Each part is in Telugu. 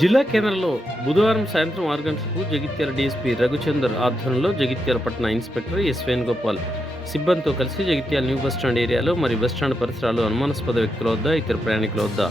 జిల్లా కేంద్రంలో బుధవారం సాయంత్రం ఆరు గంటలకు జగిత్యాల డీఎస్పీ రఘుచందర్ ఆధ్వర్యంలో జగిత్యాల పట్టణ ఇన్స్పెక్టర్ ఎస్ వేణుగోపాల్ సిబ్బందితో కలిసి జగిత్యాల న్యూ బస్టాండ్ ఏరియాలో మరియు బస్టాండ్ పరిసరాలు అనుమానాస్పద వ్యక్తుల వద్ద ఇతర ప్రయాణికుల వద్ద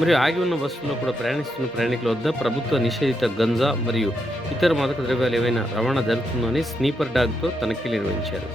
మరియు ఆగి ఉన్న బస్సుల్లో కూడా ప్రయాణిస్తున్న ప్రయాణికుల వద్ద ప్రభుత్వ నిషేధిత గంజా మరియు ఇతర మాదక ద్రవ్యాలు ఏవైనా రవాణా జరుగుతుందని స్నీపర్ డాగ్తో తనిఖీ నిర్వహించారు.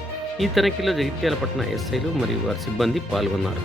ఈ తనిఖీలో జగిత్యాల పట్టణ ఎస్ఐలు మరియు వారి సిబ్బంది పాల్గొన్నారు.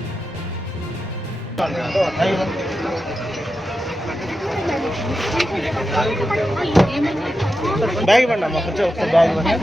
బ్యాగ్ ఇవ్వండి అమ్మ కొంచెం ఒకసారి బ్యాగ్ ఇవ్వండి.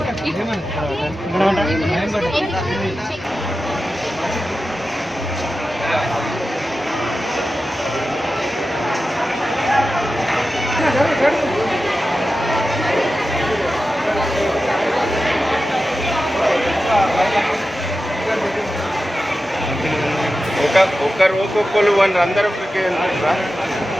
ఒక ఒకరు ఒక్కొక్కరు వన్ అందరూ వెళ్తారా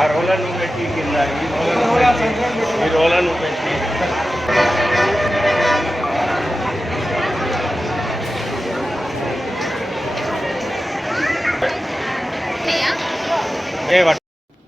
ఆ రోలర్ నువ్వు పెట్టి కింద ఈ రోలర్ నువ్వు పెట్టి.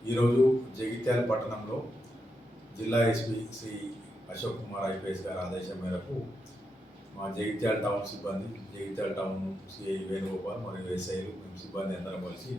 ఈరోజు జగిత్యాల పట్టణంలో జిల్లా ఎస్పీ శ్రీ అశోక్ కుమార్ ఐపీఎస్ గారి ఆదేశం మేరకు మా జగిత్యాల టౌన్ సిబ్బంది జగిత్యాల టౌన్ సిఐ వేణుగోపాల్ మరియు ఎస్ఐలు మేము సిబ్బంది అందరం కలిసి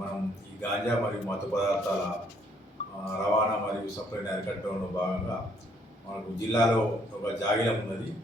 మనం ఈ గాంజా మరియు మత్తు పదార్థాల రవాణా మరియు సప్లైని అరికట్టడంలో భాగంగా మనకు జిల్లాలో ఒక జాగిలం ఉన్నది.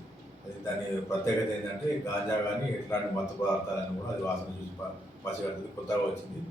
అది దాని ప్రత్యేకత ఏంటంటే గాంజా కానీ ఎట్లాంటి మత్తు పదార్థాలను కూడా అది వాసన చూసి ప- పసిగడుతుంది కొత్తగా వచ్చింది.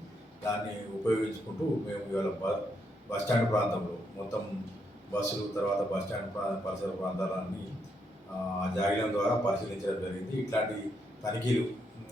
దాన్ని ఉపయోగించుకుంటూ మేము ఇవాళ బస్ స్టాండ్ ప్రాంతంలో మొత్తం బస్సులు తర్వాత బస్ స్టాండ్ ప్రా పరిసర ప్రాంతాలన్నీ ఆ జాగిలం ద్వారా పరిశీలించడం జరిగింది. ఇట్లాంటి తనిఖీలు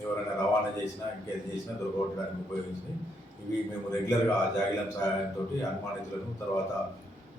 ఎవరైనా రవాణా చేసినా ఇంకేది చేసినా దొరకవడానికి ఉపయోగించినాయి ఇవి మేము రెగ్యులర్గా ఆ జాగిలం సహాయంతో అనుమానితులను తర్వాత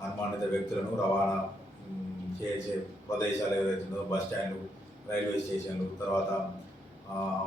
అనుమానిత వ్యక్తులను రవాణా చేసే ప్రదేశాలు ఏవైతే ఉన్నదో బస్ స్టాండ్లు రైల్వే స్టేషన్లు తర్వాత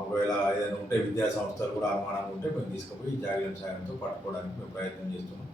ఒకవేళ ఏదైనా ఉంటే విద్యా సంస్థలు కూడా అనుమానంగా ఉంటే మేము తీసుకుపోయి జాగిలం సాయంతో పట్టుకోవడానికి మేము ప్రయత్నం చేస్తున్నాం.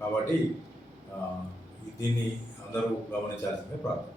కాబట్టి దీన్ని అందరూ గమనించాల్సిందే ప్రార్థన.